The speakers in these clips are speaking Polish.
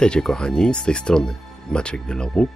Witajcie kochani, z tej strony Maciek Wielowu.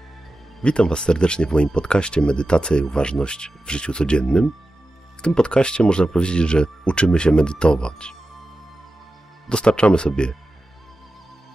Witam Was serdecznie w moim podcaście Medytacja i Uważność w życiu codziennym. W tym podcaście można powiedzieć, że uczymy się medytować. Dostarczamy sobie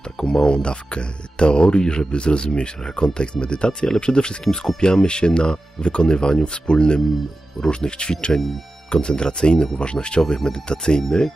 taką małą dawkę teorii, żeby zrozumieć kontekst medytacji, ale przede wszystkim skupiamy się na wykonywaniu wspólnym różnych ćwiczeń koncentracyjnych, uważnościowych, medytacyjnych,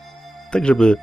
tak żeby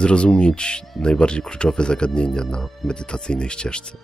zrozumieć najbardziej kluczowe zagadnienia na medytacyjnej ścieżce.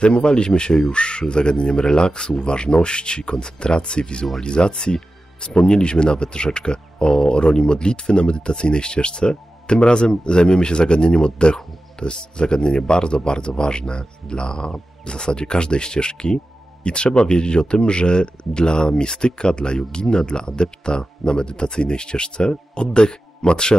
Zajmowaliśmy się już zagadnieniem relaksu, uważności, koncentracji, wizualizacji. Wspomnieliśmy nawet troszeczkę o roli modlitwy na medytacyjnej ścieżce. Tym razem zajmiemy się zagadnieniem oddechu. To jest zagadnienie bardzo, bardzo ważne dla w zasadzie każdej ścieżki. I trzeba wiedzieć o tym, że dla mistyka, dla jogina, dla adepta na medytacyjnej ścieżce oddech ma trzy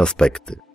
aspekty.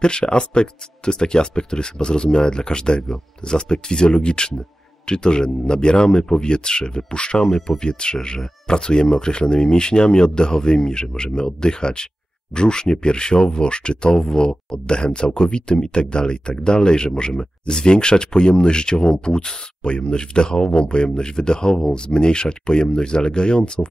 Pierwszy aspekt to jest taki aspekt, który jest chyba zrozumiały dla każdego. To jest aspekt fizjologiczny. Czyli to, że nabieramy powietrze, wypuszczamy powietrze, że pracujemy określonymi mięśniami oddechowymi, że możemy oddychać brzusznie, piersiowo, szczytowo, oddechem całkowitym i tak dalej, i tak że możemy zwiększać pojemność życiową płuc, pojemność wdechową, pojemność wydechową, zmniejszać pojemność zalegającą w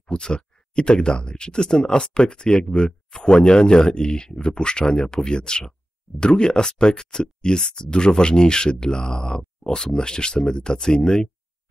płucach i tak. Czyli to jest ten aspekt jakby wchłaniania i wypuszczania powietrza. Drugi aspekt jest dużo ważniejszy dla osób na ścieżce medytacyjnej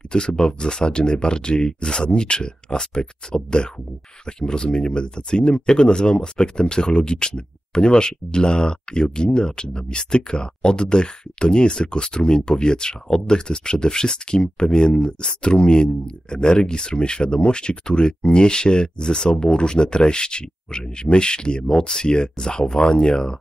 i to jest chyba w zasadzie najbardziej zasadniczy aspekt oddechu w takim rozumieniu medytacyjnym. Ja go nazywam aspektem psychologicznym, ponieważ dla jogina czy dla mistyka oddech to nie jest tylko strumień powietrza. Oddech to jest przede wszystkim pewien strumień energii, strumień świadomości, który niesie ze sobą różne treści. Może myśli, emocje, zachowania,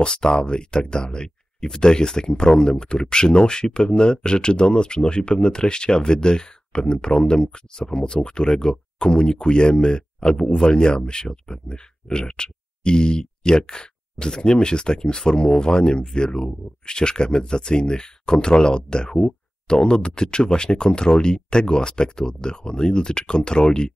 postawy i tak dalej. I wdech jest takim prądem, który przynosi pewne rzeczy do nas, przynosi pewne treści, a wydech pewnym prądem, za pomocą którego komunikujemy albo uwalniamy się od pewnych rzeczy. I jak zetkniemy się z takim sformułowaniem w wielu ścieżkach medytacyjnych kontrola oddechu, to ono dotyczy właśnie kontroli tego aspektu oddechu. Ono nie dotyczy kontroli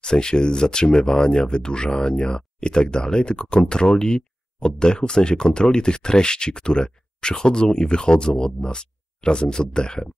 w sensie zatrzymywania, wydłużania i tak dalej, tylko kontroli oddechu, w sensie kontroli tych treści, które przychodzą i wychodzą od nas razem z oddechem.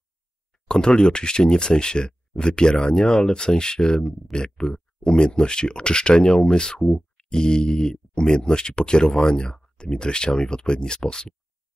Kontroli oczywiście nie w sensie wypierania, ale w sensie jakby umiejętności oczyszczenia umysłu i umiejętności pokierowania tymi treściami w odpowiedni sposób.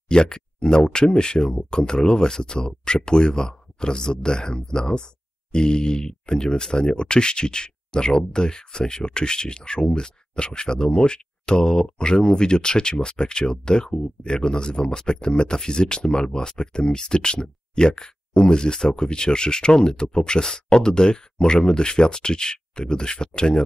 Jak nauczymy się kontrolować to, co przepływa wraz z oddechem w nas i będziemy w stanie oczyścić nasz oddech, w sensie oczyścić nasz umysł, naszą świadomość, to możemy mówić o trzecim aspekcie oddechu. Ja go nazywam aspektem metafizycznym albo aspektem mistycznym. Jak umysł jest całkowicie oczyszczony, to poprzez oddech możemy doświadczyć tego doświadczenia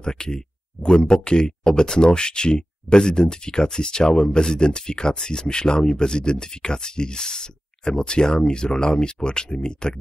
takiej głębokiej obecności, bez identyfikacji z ciałem, bez identyfikacji z myślami, bez identyfikacji z emocjami, z rolami społecznymi i tak.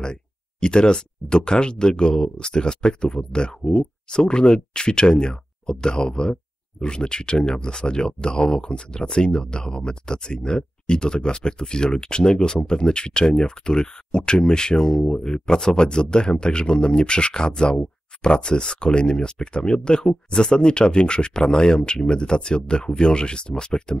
I teraz do każdego z tych aspektów oddechu są różne ćwiczenia oddechowe, różne ćwiczenia w zasadzie oddechowo-koncentracyjne, oddechowo-medytacyjne. I do tego aspektu fizjologicznego są pewne ćwiczenia, w których uczymy się y, pracować z oddechem, tak żeby on nam nie przeszkadzał w pracy z kolejnymi aspektami oddechu. Zasadnicza większość pranayam, czyli medytacji oddechu, wiąże się z tym aspektem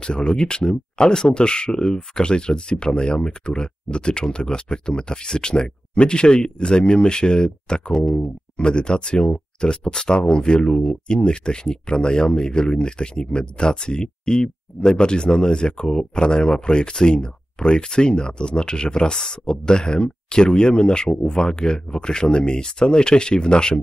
psychologicznym, ale są też y, w każdej tradycji pranayamy, które dotyczą tego aspektu metafizycznego. My dzisiaj zajmiemy się taką medytacją która jest podstawą wielu innych technik pranayamy i wielu innych technik medytacji i najbardziej znana jest jako pranayama projekcyjna. Projekcyjna to znaczy, że wraz z oddechem kierujemy naszą uwagę w określone miejsca, najczęściej w naszym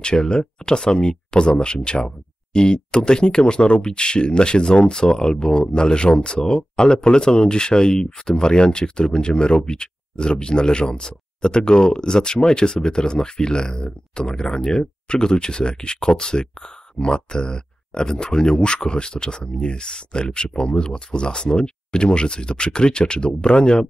ciele, a czasami poza naszym ciałem. I tą technikę można robić na siedząco albo na leżąco, ale polecam ją dzisiaj w tym wariancie, który będziemy robić, zrobić na leżąco. Dlatego zatrzymajcie sobie teraz na chwilę to nagranie, przygotujcie sobie jakiś kocyk, matę, ewentualnie łóżko, choć to czasami nie jest najlepszy pomysł, łatwo zasnąć. Być może coś do przykrycia czy do ubrania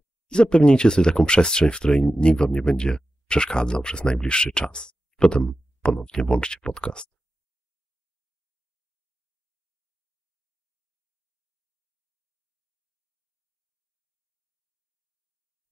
i zapewnijcie sobie taką przestrzeń, w której nikt wam nie będzie przeszkadzał przez najbliższy czas. Potem ponownie włączcie podcast.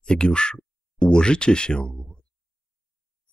Jak już ułożycie się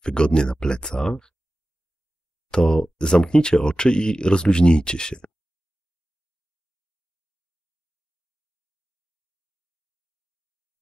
wygodnie na plecach, to zamknijcie oczy i rozluźnijcie się.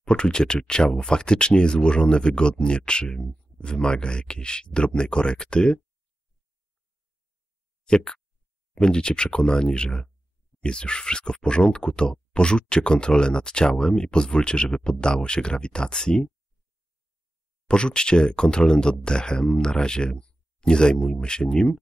Poczujcie, czy ciało faktycznie jest ułożone wygodnie, czy wymaga jakiejś drobnej korekty. Jak będziecie przekonani, że jest już wszystko w porządku, to porzućcie kontrolę nad ciałem i pozwólcie, żeby poddało się grawitacji. Porzućcie kontrolę nad oddechem, na razie nie zajmujmy się nim.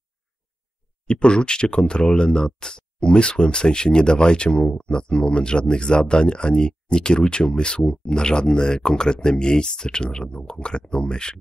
I porzućcie kontrolę nad umysłem, w sensie nie dawajcie mu na ten moment żadnych zadań, ani nie kierujcie umysłu na żadne konkretne miejsce, czy na żadną konkretną myśl.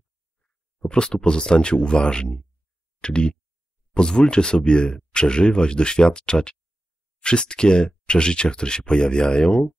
Po prostu pozostańcie uważni, czyli pozwólcie sobie przeżywać, doświadczać wszystkie przeżycia, które się pojawiają,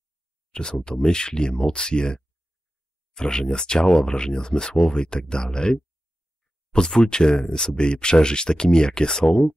czy są to myśli, emocje, wrażenia z ciała, wrażenia zmysłowe i tak dalej. Pozwólcie sobie je przeżyć takimi, jakie są.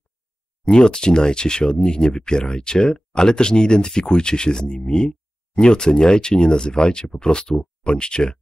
Nie odcinajcie się od nich, nie wypierajcie, ale też nie identyfikujcie się z nimi. Nie oceniajcie, nie nazywajcie, po prostu bądźcie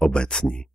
obecni.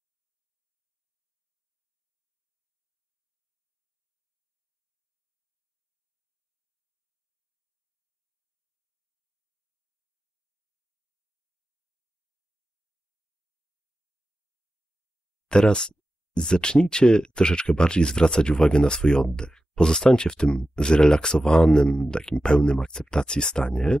Teraz zacznijcie troszeczkę bardziej zwracać uwagę na swój oddech. Pozostańcie w tym zrelaksowanym, takim pełnym akceptacji stanie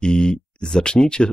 i zacznijcie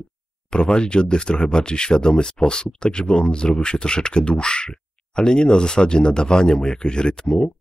prowadzić oddech w trochę bardziej świadomy sposób, tak żeby on zrobił się troszeczkę dłuższy. Ale nie na zasadzie nadawania mu jakiegoś rytmu,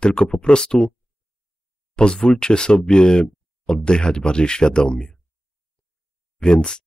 tylko po prostu pozwólcie sobie oddychać bardziej świadomie. Więc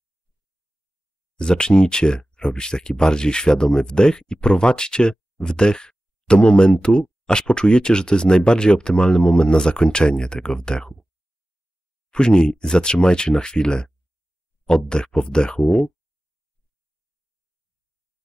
zacznijcie robić taki bardziej świadomy wdech i prowadźcie wdech do momentu, aż poczujecie, że to jest najbardziej optymalny moment na zakończenie tego wdechu. Później zatrzymajcie na chwilę oddech po wdechu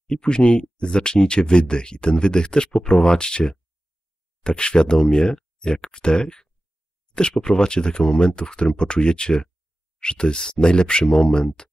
i później zacznijcie wydech i ten wydech też poprowadźcie tak świadomie jak wdech. Też poprowadźcie do takiego momentu, w którym poczujecie, że to jest najlepszy moment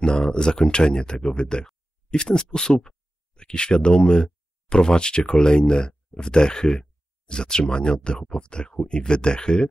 na zakończenie tego wydechu. I w ten sposób, taki świadomy, prowadźcie kolejne wdechy, zatrzymania oddechu po wdechu i wydechy.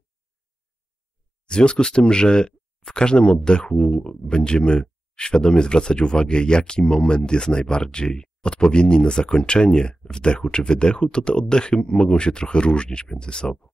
W związku z tym, że w każdym oddechu będziemy świadomie zwracać uwagę, jaki moment jest najbardziej odpowiedni na zakończenie wdechu czy wydechu, to te oddechy mogą się trochę różnić między sobą.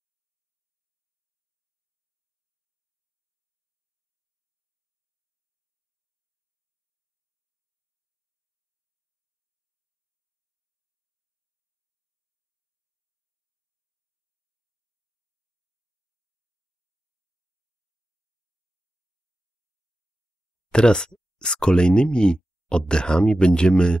Teraz z kolejnymi oddechami będziemy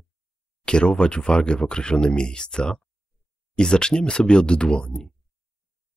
kierować uwagę w określone miejsca i zaczniemy sobie od dłoni.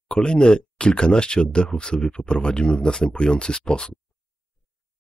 Kolejne kilkanaście oddechów sobie poprowadzimy w następujący sposób.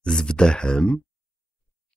Z wdechem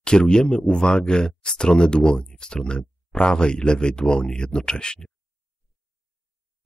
kierujemy uwagę w stronę dłoni, w stronę prawej i lewej dłoni jednocześnie.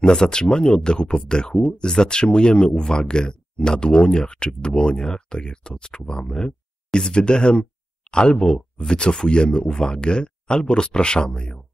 Na zatrzymaniu oddechu po wdechu zatrzymujemy uwagę na dłoniach czy w dłoniach, tak jak to odczuwamy, i z wydechem albo wycofujemy uwagę, albo rozpraszamy ją.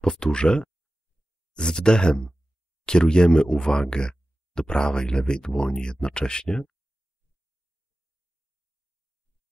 Powtórzę. Z wdechem kierujemy uwagę do prawej lewej dłoni jednocześnie.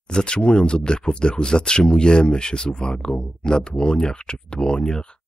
Zatrzymując oddech po wdechu, zatrzymujemy się z uwagą na dłoniach czy w dłoniach,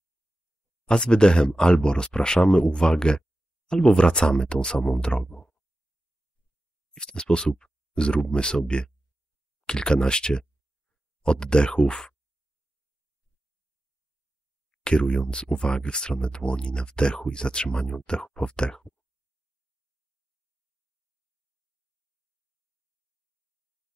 a z wydechem albo rozpraszamy uwagę, albo wracamy tą samą drogą. I w ten sposób zróbmy sobie kilkanaście oddechów, kierując uwagę w stronę dłoni na wdechu i zatrzymaniu oddechu po wdechu.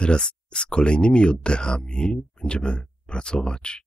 Teraz z kolejnymi oddechami będziemy pracować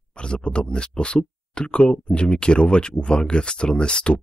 w bardzo podobny sposób, tylko będziemy kierować uwagę w stronę stóp.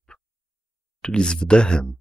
Czyli z wdechem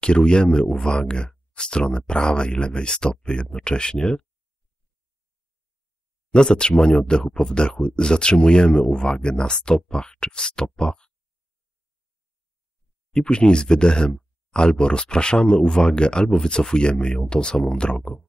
kierujemy uwagę w stronę prawej i lewej stopy jednocześnie. Na zatrzymaniu oddechu po wdechu zatrzymujemy uwagę na stopach czy w stopach. I później z wydechem albo rozpraszamy uwagę, albo wycofujemy ją tą samą drogą.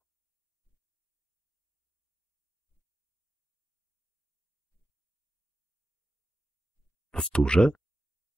Powtórzę.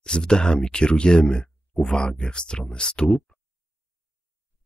Z wdechami kierujemy uwagę w stronę stóp.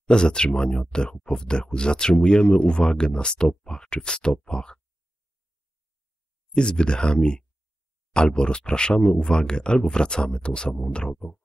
Na zatrzymaniu oddechu po wdechu zatrzymujemy uwagę na stopach czy w stopach. I z wydechami albo rozpraszamy uwagę, albo wracamy tą samą drogą.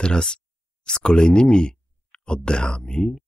Teraz z kolejnymi oddechami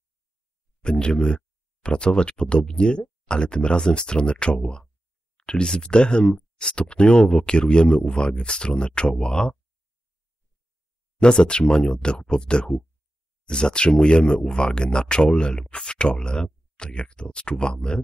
będziemy pracować podobnie, ale tym razem w stronę czoła. Czyli z wdechem stopniowo kierujemy uwagę w stronę czoła. Na zatrzymaniu oddechu po wdechu zatrzymujemy uwagę na czole lub w czole, tak jak to odczuwamy.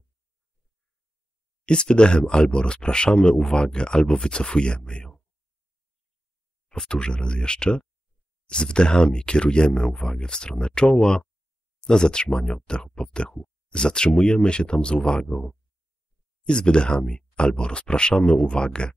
I z wydechem albo rozpraszamy uwagę, albo wycofujemy ją. Powtórzę raz jeszcze. Z wdechami kierujemy uwagę w stronę czoła, na zatrzymanie oddechu po wdechu zatrzymujemy się tam z uwagą i z wydechami albo rozpraszamy uwagę,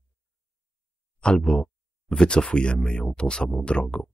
albo wycofujemy ją tą samą drogą.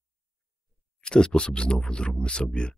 W ten sposób znowu zróbmy sobie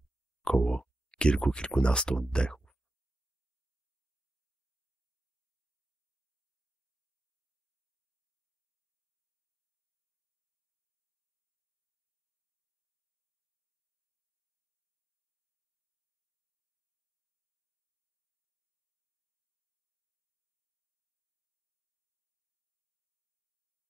koło kilku, kilkunastu oddechów.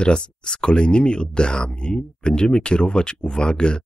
Teraz z kolejnymi oddechami będziemy kierować uwagę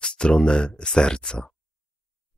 w stronę serca,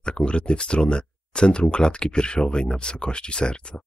a konkretnie w stronę centrum klatki piersiowej na wysokości serca.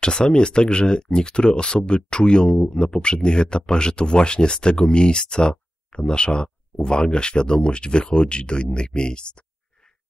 Czasami jest tak, że niektóre osoby czują na poprzednich etapach, że to właśnie z tego miejsca ta nasza uwaga, świadomość wychodzi do innych miejsc.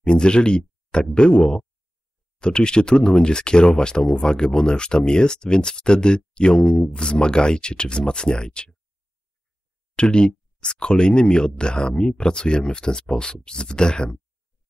Więc jeżeli tak było, to oczywiście trudno będzie skierować tą uwagę, bo ona już tam jest, więc wtedy ją wzmagajcie czy wzmacniajcie. Czyli z kolejnymi oddechami pracujemy w ten sposób. Z wdechem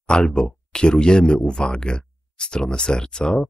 albo kierujemy uwagę w stronę serca,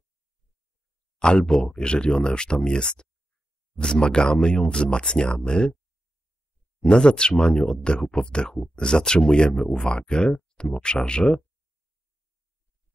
albo jeżeli ona już tam jest, wzmagamy ją, wzmacniamy. Na zatrzymaniu oddechu po wdechu zatrzymujemy uwagę w tym obszarze,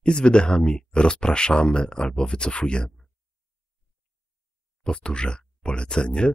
i z wydechami rozpraszamy albo wycofujemy. Powtórzę polecenie.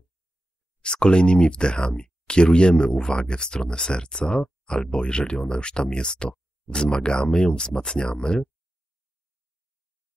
Z kolejnymi wdechami kierujemy uwagę w stronę serca, albo jeżeli ona już tam jest, to wzmagamy ją, wzmacniamy.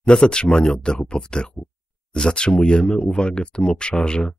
Na zatrzymaniu oddechu po wdechu zatrzymujemy uwagę w tym obszarze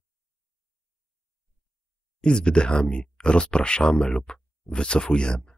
i z wydechami rozpraszamy lub wycofujemy.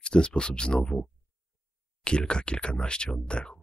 W ten sposób znowu kilka, kilkanaście oddechów.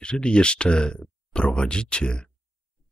Jeżeli jeszcze prowadzicie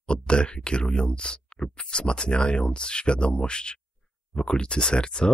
oddechy, kierując lub wzmacniając świadomość w okolicy serca,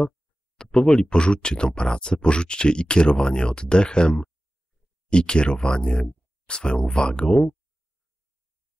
to powoli porzućcie tą pracę, porzućcie i kierowanie oddechem, i kierowanie swoją wagą.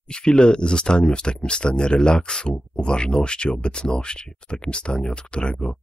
I chwilę zostańmy w takim stanie relaksu, uważności, obecności, w takim stanie, od którego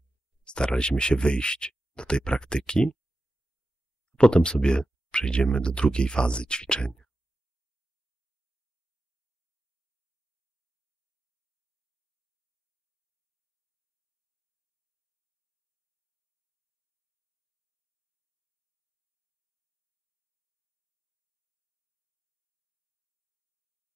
staraliśmy się wyjść do tej praktyki. Potem sobie przejdziemy do drugiej fazy ćwiczenia.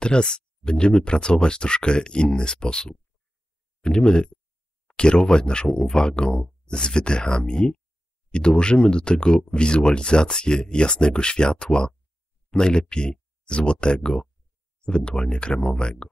Teraz będziemy pracować w troszkę inny sposób. Będziemy kierować naszą uwagę z wydechami i dołożymy do tego wizualizację jasnego światła, najlepiej złotego, ewentualnie kremowego.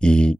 I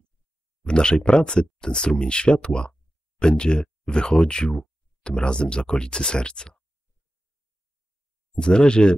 w naszej pracy ten strumień światła będzie wychodził tym razem z okolicy serca. Więc na razie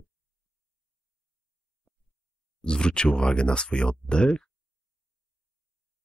zwróćcie uwagę na swój oddech,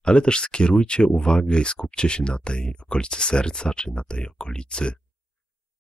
ale też skierujcie uwagę i skupcie się na tej okolicy serca, czy na tej okolicy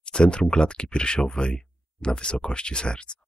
w centrum klatki piersiowej, na wysokości serca.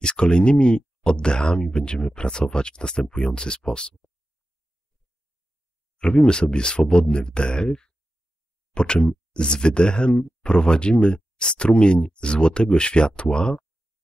I z kolejnymi oddechami będziemy pracować w następujący sposób. Robimy sobie swobodny wdech, po czym z wydechem prowadzimy strumień złotego światła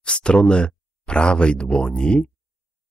w stronę prawej dłoni,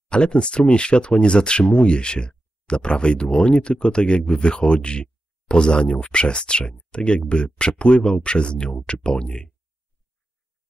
ale ten strumień światła nie zatrzymuje się na prawej dłoni, tylko tak jakby wychodzi poza nią w przestrzeń, tak jakby przepływał przez nią czy po niej.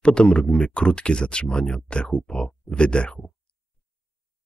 Potem robimy krótkie zatrzymanie oddechu po wydechu.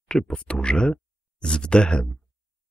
Czy powtórzę, z wdechem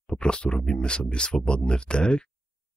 po prostu robimy sobie swobodny wdech,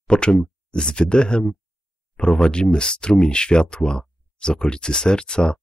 po czym z wydechem prowadzimy strumień światła z okolicy serca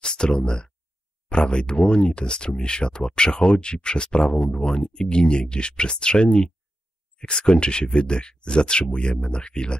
w stronę prawej dłoni. Ten strumień światła przechodzi przez prawą dłoń i ginie gdzieś w przestrzeni. Jak skończy się wydech, zatrzymujemy na chwilę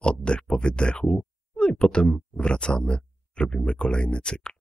oddech po wydechu, no i potem wracamy, robimy kolejny cykl.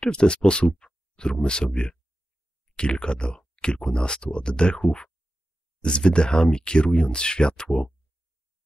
Czy w ten sposób zróbmy sobie kilka do kilkunastu oddechów, z wydechami kierując światło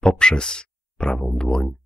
poprzez prawą dłoń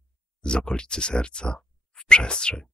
z okolicy serca w przestrzeń.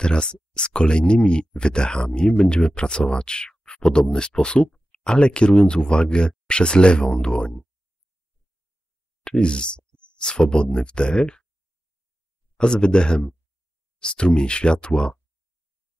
Teraz z kolejnymi wydechami będziemy pracować w podobny sposób, ale kierując uwagę przez lewą dłoń. Czyli swobodny wdech, a z wydechem strumień światła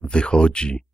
wychodzi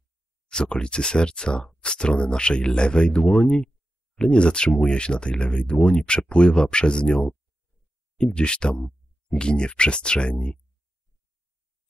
z okolicy serca w stronę naszej lewej dłoni, ale nie zatrzymuje się na tej lewej dłoni, przepływa przez nią i gdzieś tam ginie w przestrzeni.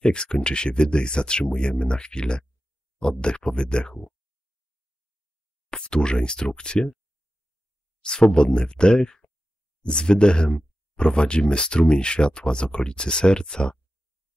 Jak skończy się wydech, zatrzymujemy na chwilę oddech po wydechu. Powtórzę instrukcję. Swobodny wdech. Z wydechem prowadzimy strumień światła z okolicy serca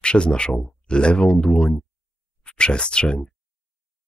przez naszą lewą dłoń w przestrzeń.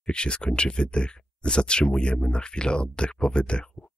Jak się skończy wydech, zatrzymujemy na chwilę oddech po wydechu.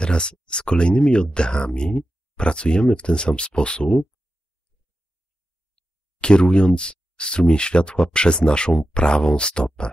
Teraz z kolejnymi oddechami pracujemy w ten sam sposób, kierując strumień światła przez naszą prawą stopę.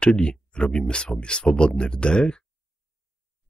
Czyli robimy sobie swobodny wdech,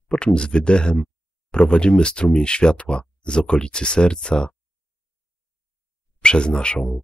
po czym z wydechem prowadzimy strumień światła z okolicy serca przez naszą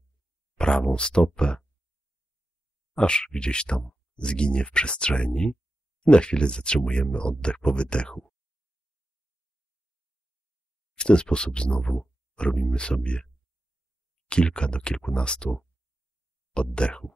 prawą stopę, aż gdzieś tam zginie w przestrzeni. Na chwilę zatrzymujemy oddech po wydechu. W ten sposób znowu robimy sobie kilka do kilkunastu oddechów.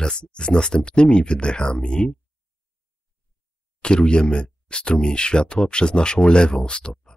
Teraz z następnymi wydechami kierujemy strumień światła przez naszą lewą stopę.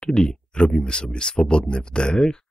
Czyli robimy sobie swobodny wdech,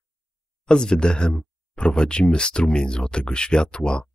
a z wydechem prowadzimy strumień złotego światła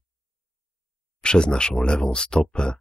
przez naszą lewą stopę,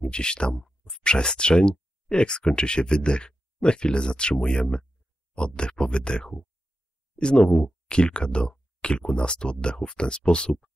gdzieś tam w przestrzeń. Jak skończy się wydech, na chwilę zatrzymujemy oddech po wydechu. I znowu kilka do kilkunastu oddechów w ten sposób,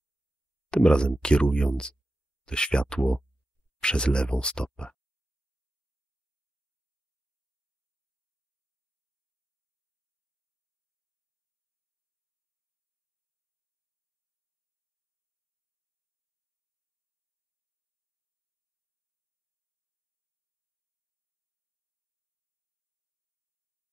tym razem kierując to światło przez lewą stopę.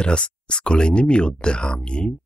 Teraz z kolejnymi oddechami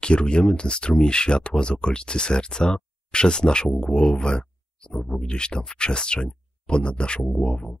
kierujemy ten strumień światła z okolicy serca przez naszą głowę, znowu gdzieś tam w przestrzeń ponad naszą głową.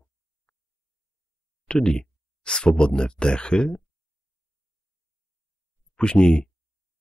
Czyli swobodne wdechy, później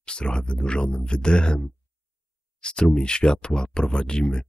z trochę wydłużonym wydechem strumień światła prowadzimy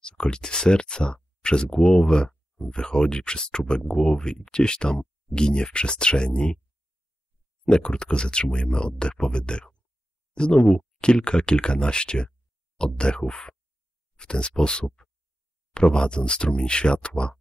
z okolicy serca przez głowę, wychodzi przez czubek głowy i gdzieś tam ginie w przestrzeni. Na krótko zatrzymujemy oddech po wydechu. Znowu kilka, kilkanaście oddechów w ten sposób, prowadząc strumień światła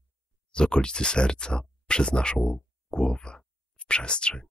z okolicy serca przez naszą głowę w przestrzeń.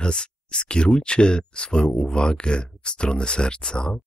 Teraz skierujcie swoją uwagę w stronę serca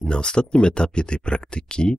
i na ostatnim etapie tej praktyki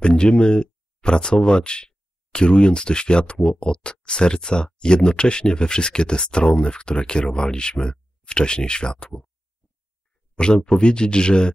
będziemy pracować kierując to światło od serca jednocześnie we wszystkie te strony, w które kierowaliśmy wcześniej światło. Można by powiedzieć, że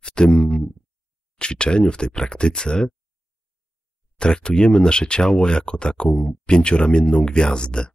w tym ćwiczeniu, w tej praktyce traktujemy nasze ciało jako taką pięcioramienną gwiazdę,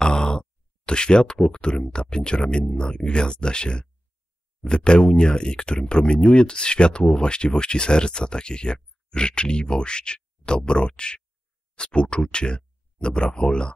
a to światło, którym ta pięcioramienna gwiazda się wypełnia i którym promieniuje, to jest światło właściwości serca, takich jak życzliwość, dobroć, współczucie, dobra wola,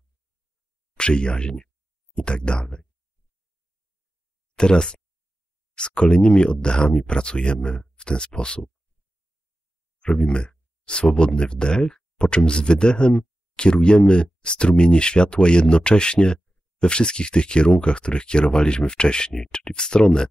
przyjaźń i tak. Teraz z kolejnymi oddechami pracujemy w ten sposób. Robimy swobodny wdech, po czym z wydechem kierujemy strumienie światła jednocześnie we wszystkich tych kierunkach, których kierowaliśmy wcześniej, czyli w stronę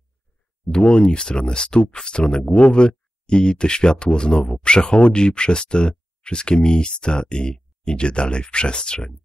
dłoni, w stronę stóp, w stronę głowy i to światło znowu przechodzi przez te wszystkie miejsca i idzie dalej w przestrzeń.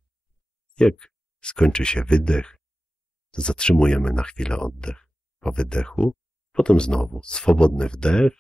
Jak skończy się wydech, to zatrzymujemy na chwilę oddech po wydechu, potem znowu swobodny wdech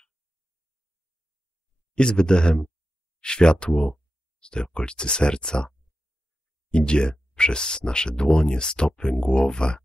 i z wydechem światło z tej okolicy serca idzie przez nasze dłonie, stopy, głowę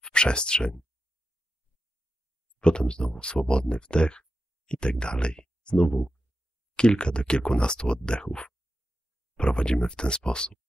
w przestrzeń. Potem znowu swobodny wdech i tak dalej. Znowu kilka do kilkunastu oddechów prowadzimy w ten sposób.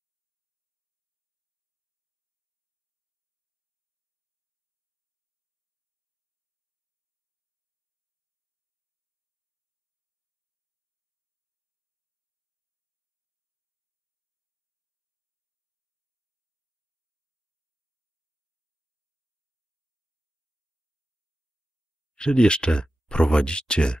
Jeżeli jeszcze prowadzicie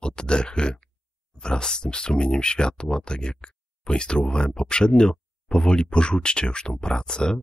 oddechy wraz z tym strumieniem światła, tak jak poinstruowałem poprzednio, powoli porzućcie już tą pracę.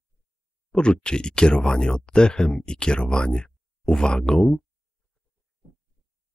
Porzućcie i kierowanie oddechem, i kierowanie uwagą.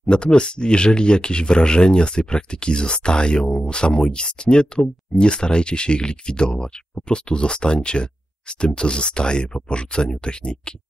Natomiast jeżeli jakieś wrażenia z tej praktyki zostają samoistnie, to nie starajcie się ich likwidować. Po prostu zostańcie z tym, co zostaje po porzuceniu techniki.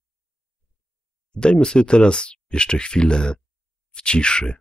Dajmy sobie teraz jeszcze chwilę w ciszy,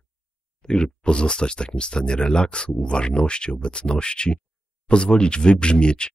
tak żeby pozostać w takim stanie relaksu, uważności, obecności, pozwolić wybrzmieć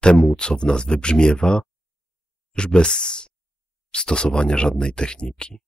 temu, co w nas wybrzmiewa, już bez stosowania żadnej techniki.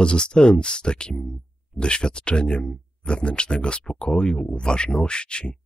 Pozostając z takim doświadczeniem wewnętrznego spokoju, uważności,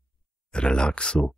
relaksu,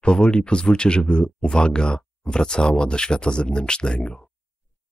powoli pozwólcie, żeby uwaga wracała do świata zewnętrznego.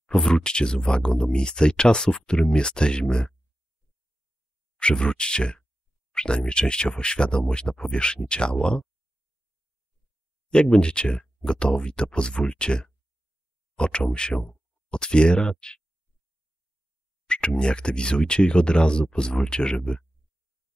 Powróćcie z uwagą do miejsca i czasu, w którym jesteśmy. Przywróćcie przynajmniej częściowo świadomość na powierzchni ciała. Jak będziecie gotowi, to pozwólcie oczom się otwierać. Przy czym nie aktywizujcie ich od razu, pozwólcie, żeby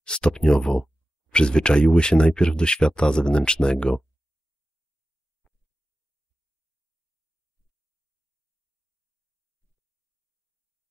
stopniowo przyzwyczaiły się najpierw do świata zewnętrznego.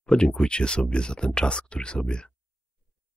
Podziękujcie sobie za ten czas, który sobie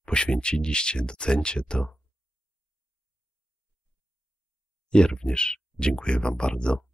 poświęciliście, docencie to. Ja również dziękuję Wam bardzo.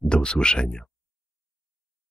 Do usłyszenia.